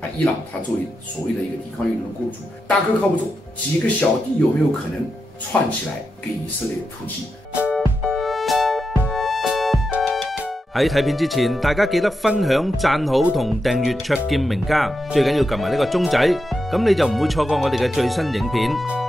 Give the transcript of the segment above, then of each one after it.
啊，伊朗他作为所谓的一个抵抗运动的雇主，大哥靠不住，几个小弟有没有可能串起来给以色列突击？喺睇片之前，大家记得分享、赞好同订阅卓见名家，最紧要揿埋呢个钟仔，咁你就唔会错过我哋嘅最新影片。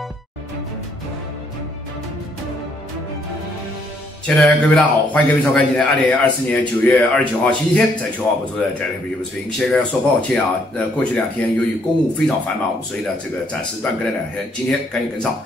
亲爱的各位大家好，欢迎各位收看今天二零二四年九月二十九号星期天在全华播出的《战略笔记视频。现在要说抱歉啊，呃，过去两天由于公务非常繁忙，所以呢，这个暂时断更了两天，今天赶紧跟上。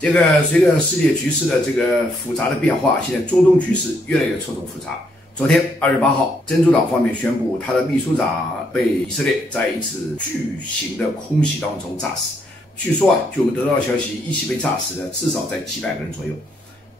这个随着世界局势的这个复杂的变化，现在中东局势越来越错综复杂。昨天二十八号，真主党方面宣布，他的秘书长被以色列在一次巨型的空袭当中炸死。据说啊，据我们得到的消息，一起被炸死的至少在几百个人左右。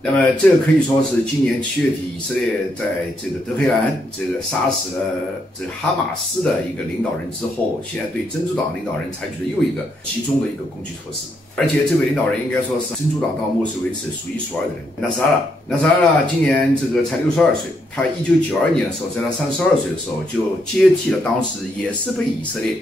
那么，这个可以说是今年七月底，以色列在这个德黑兰这个杀死了这哈马斯的一个领导人之后，现在对真主党领导人采取的又一个集中的一个攻击措施。而且，这位领导人应该说是真主党到目前为止数一数二的人。纳萨拉，纳萨拉今年这个才六十二岁，他一九九二年的时候，在他三十二岁的时候就接替了当时也是被以色列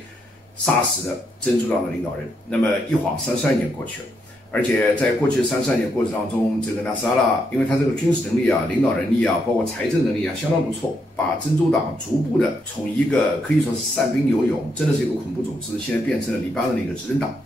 杀死的真主党的领导人。那么一晃三十二年过去了。而且在过去三十二年过程当中，这个纳斯拉，因为他这个军事能力啊、领导能力啊，包括财政能力啊，相当不错，把珍珠党逐步的从一个可以说是散兵游勇，真的是一个恐怖组织，现在变成了黎巴嫩的一个执政党。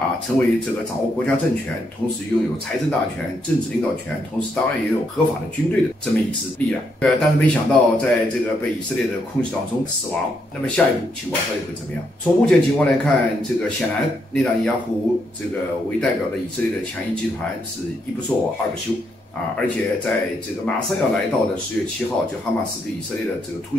啊，成为这个掌握国家政权，同时拥有财政大权、政治领导权，同时当然也有合法的军队的这么一支力量。呃，但是没想到在这个被以色列的空袭当中死亡。那么下一步情况到底会怎么样？从目前情况来看，这个显然内塔尼亚胡这个为代表的以色列的强硬集团是一不做二不休啊，而且在这个马上要来到的十月七号，就哈马斯对以色列的这个突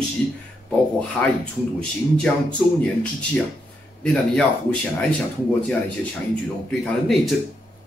袭，包括哈以冲突行将周年之际啊。内塔尼亚胡显然想通过这样一些强硬举动，对他的内政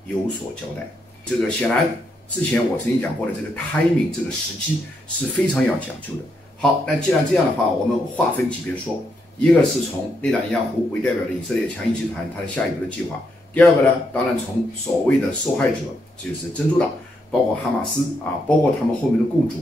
有所交代。这个显然之前我曾经讲过的这个 timing 这个时机是非常要讲究的。好，那既然这样的话，我们划分几边说。一个是从内塔尼亚胡为代表的以色列强硬集团它的下一步的计划。第二个呢，当然从所谓的受害者，就是珍珠党，包括哈马斯啊，包括他们后面的雇主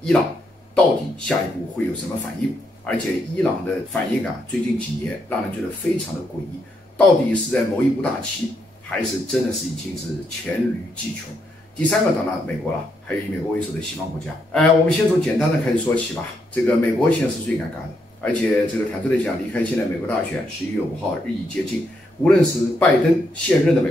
伊朗，到底下一步会有什么反应？而且伊朗的反应啊，最近几年让人觉得非常的诡异，到底是在谋一步大棋，还是真的是已经是黔驴技穷？第三个当然美国了，还有以美国为首的西方国家。呃，我们先从简单的开始说起吧。这个美国现在是最尴尬的，而且这个坦率的讲，离开现在美国大选十一月五号日益接近，无论是拜登现任的美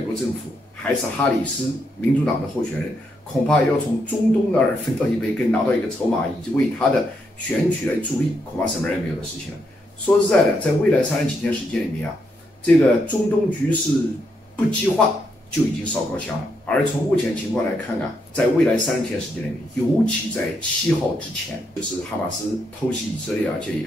国政府，还是哈里斯民主党的候选人，恐怕要从中东那儿分到一杯羹，拿到一个筹码，以及为他的。选举来助力，恐怕什么人也没有的事情了。说实在的，在未来三十几天时间里面啊，这个中东局势不激化就已经烧高香了。而从目前情况来看啊，在未来三十天时间里面，尤其在七号之前，就是哈马斯偷袭以色列，而且以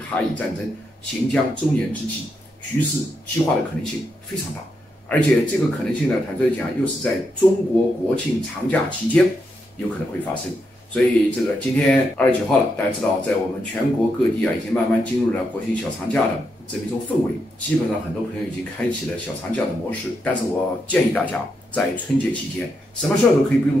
哈以战争行将周年之际，局势激化的可能性非常大。而且这个可能性呢，坦率讲，又是在中国国庆长假期间有可能会发生。所以这个今天二十九号了，大家知道，在我们全国各地啊，已经慢慢进入了国庆小长假的这么一种氛围。基本上很多朋友已经开启了小长假的模式。但是我建议大家在春节期间，什么事儿都可以不用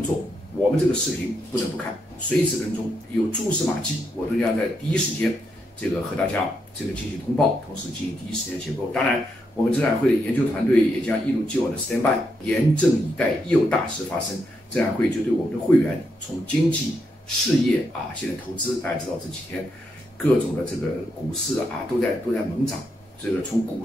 做，我们这个视频不得不看，随时跟踪，有蛛丝马迹，我都将在第一时间这个和大家这个进行通报，同时进行第一时间解构。当然，我们证监会的研究团队也将一如既往的 stand by，严阵以待，一有大事发生。这样会就对我们的会员从经济、事业啊，现在投资，大家知道这几天各种的这个股市啊都在都在猛涨，这个从股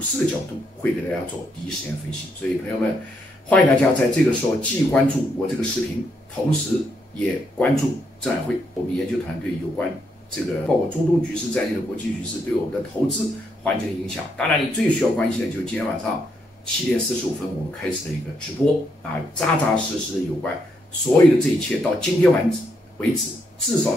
市的角度会给大家做第一时间分析。所以朋友们，欢迎大家在这个时候既关注我这个视频，同时也关注证监会我们研究团队有关这个包括中东局势在内的国际局势对我们的投资环境的影响。当然，你最需要关心的就今天晚上七点四十五分我们开始的一个直播啊，扎扎实实的有关。所有的这一切到今天为止为止，至少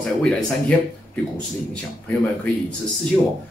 在未来三天对股市的影响，朋友们可以是私信我，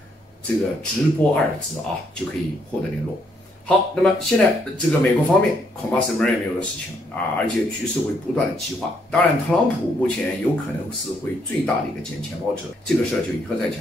这个直播二字啊，就可以获得联络。好，那么现在这个美国方面恐怕什么人也没有的事情啊，而且局势会不断的激化。当然，特朗普目前有可能是会最大的一个捡钱包者，这个事儿就以后再讲。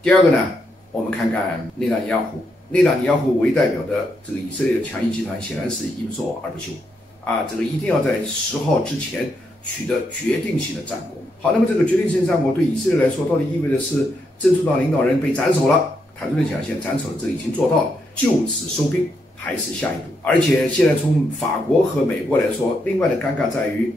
第二个呢，我们看看内塔尼亚胡，内塔尼亚胡为代表的这个以色列的强硬集团，显然是一不做二不休。啊，这个一定要在十号之前取得决定性的战果。好，那么这个决定性战果对以色列来说，到底意味着是真主党领导人被斩首了，坦率的讲，现在斩首的这已经做到了，就此收兵还是下一步。而且现在从法国和美国来说，另外的尴尬在于，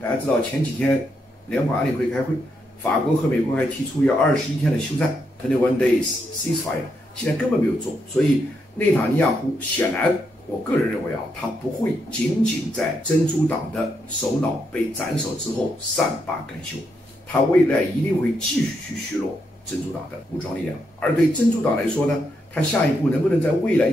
大家知道前几天联邦安理会开会，法国和美国还提出要二十一天的休战 （twenty one days ceasefire），现在根本没有做。所以内塔尼亚胡显然，我个人认为啊，他不会仅仅在珍珠党的首脑被斩首之后善罢甘休，他未来一定会继续去削弱。珍珠党的武装力量，而对珍珠党来说呢，他下一步能不能在未来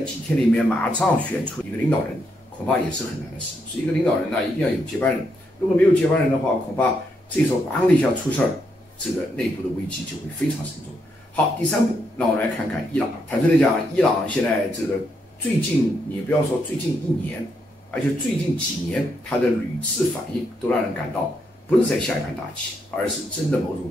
几天里面马上选出一个领导人，恐怕也是很难的事。所以一个领导人呢，一定要有接班人。如果没有接班人的话，恐怕这时候咣的一下出事儿，这个内部的危机就会非常深重。好，第三步，让我们来看看伊朗。坦率的讲，伊朗现在这个最近，你不要说最近一年，而且最近几年，他的屡次反应都让人感到不是在下一盘大棋，而是真的某种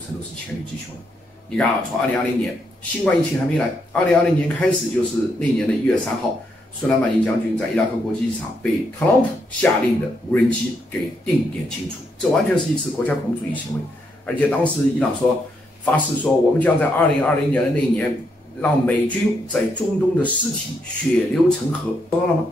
程度是黔驴技穷了。你看啊，从二零二零年新冠疫情还没来，二零二零年开始就是那年的一月三号，苏莱曼尼将军在伊拉克国际机场被特朗普下令的无人机给定点清除，这完全是一次国家恐怖主义行为。而且当时伊朗说发誓说，我们将在二零二零年的那一年让美军在中东的尸体血流成河，做到了吗？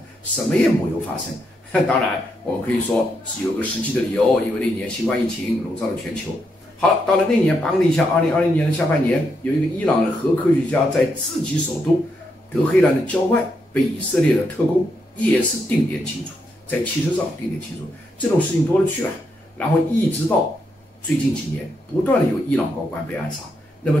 什么也没有发生。当然，我们可以说是有个实际的理由，因为那年新冠疫情笼罩了全球。好，到了那年，邦的一下，二零二零年的下半年，有一个伊朗的核科学家在自己首都德黑兰的郊外被以色列的特工也是定点清除，在汽车上定点清除，这种事情多了去了。然后一直到最近几年，不断的有伊朗高官被暗杀。那么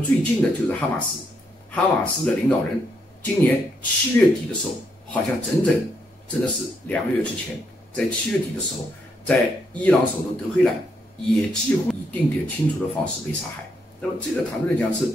最近的就是哈马斯，哈马斯的领导人，今年七月底的时候，好像整整真的是两个月之前，在七月底的时候，在伊朗首都德黑兰。也几乎以定点清除的方式被杀害。那么这个坦率来讲是，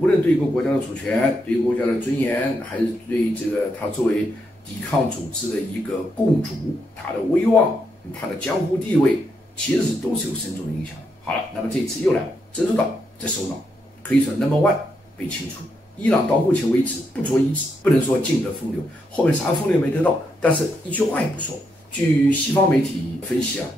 无论对一个国家的主权、对国家的尊严，还是对这个他作为抵抗组织的一个共主，他的威望、他的江湖地位，其实都是有深重的影响。好了，那么这次又来了，珍珠岛在首脑可以说 number one 被清除。伊朗到目前为止不着一字，不能说尽得风流，后面啥风流没得到，但是一句话也不说。据西方媒体分析啊，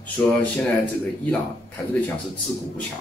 说现在这个伊朗坦率的讲是自顾不暇，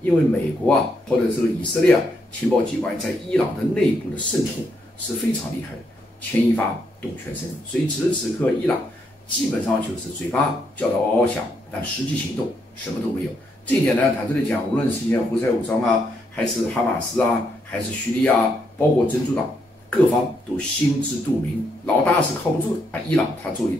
因为美国啊或者这个以色列啊情报机关在伊朗的内部的渗透是非常厉害的，牵一发动全身，所以此时此刻伊朗基本上就是嘴巴叫得嗷嗷响，但实际行动什么都没有。这一点呢，坦率的讲，无论是像胡塞武装啊，还是哈马斯啊，还是叙利亚，包括珍珠党。各方都心知肚明，老大是靠不住的啊！伊朗他作为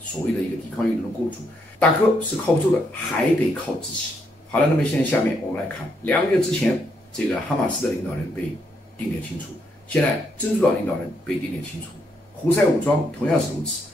所谓的一个抵抗运动的共主，大哥是靠不住的，还得靠自己。好了，那么现在下面我们来看，两个月之前，这个哈马斯的领导人被定点清除，现在珍珠党领导人被定点清除，胡塞武装同样是如此。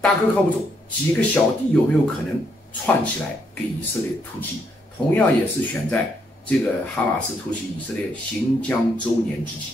大哥靠不住，几个小弟有没有可能串起来给以色列突击？同样也是选在这个哈马斯突袭以色列行将周年之际，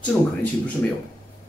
这种可能性不是没有的。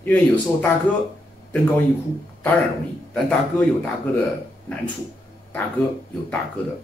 因为有时候大哥登高一呼当然容易，但大哥有大哥的难处，大哥有大哥的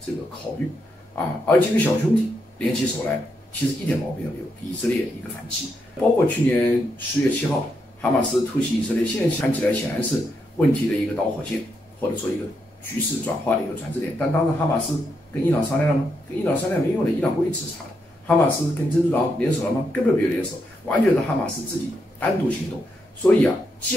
这个考虑啊。而几个小兄弟联起手来，其实一点毛病都没有。以色列一个反击，包括去年十月七号哈马斯突袭以色列，现在看起来显然是问题的一个导火线，或者说一个局势转化的一个转折点。但当时哈马斯跟伊朗商量了吗？跟伊朗商量没用的，伊朗不会支持他的。哈马斯跟珍珠党联手了吗？根本没有联手，完全是哈马斯自己。单独行动，所以啊，既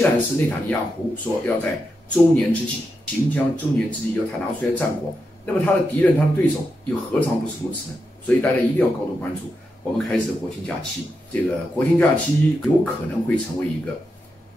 然是内塔尼亚胡说要在周年之际，行将周年之际要他拿出来战果，那么他的敌人、他的对手又何尝不是如此呢？所以大家一定要高度关注。我们开始国庆假期，这个国庆假期有可能会成为一个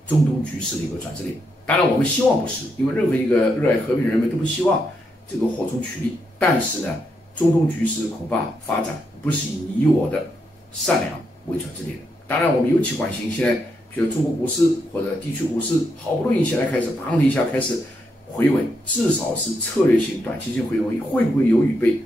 中东局势的一个转折点。当然，我们希望不是，因为任何一个热爱和平的人们都不希望这个火中取栗。但是呢，中东局势恐怕发展不是以你我的善良为转折点的。当然，我们尤其关心现在，比如中国股市或者地区股市，好不容易现在开始砰的一下开始回稳，至少是策略性、短期性回稳，会不会由于被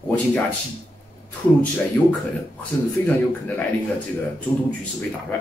国庆假期突如其来，有可能甚至非常有可能来临的这个中东局势被打乱，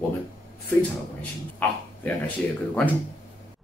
我们非常的关心啊！非常感谢各位关注。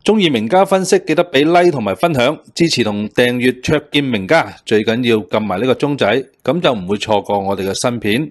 中意名家分析，记得俾 like 同埋分享，支持同订阅卓见名家，最紧要撳埋呢个钟仔，咁就唔会错过我哋嘅新片。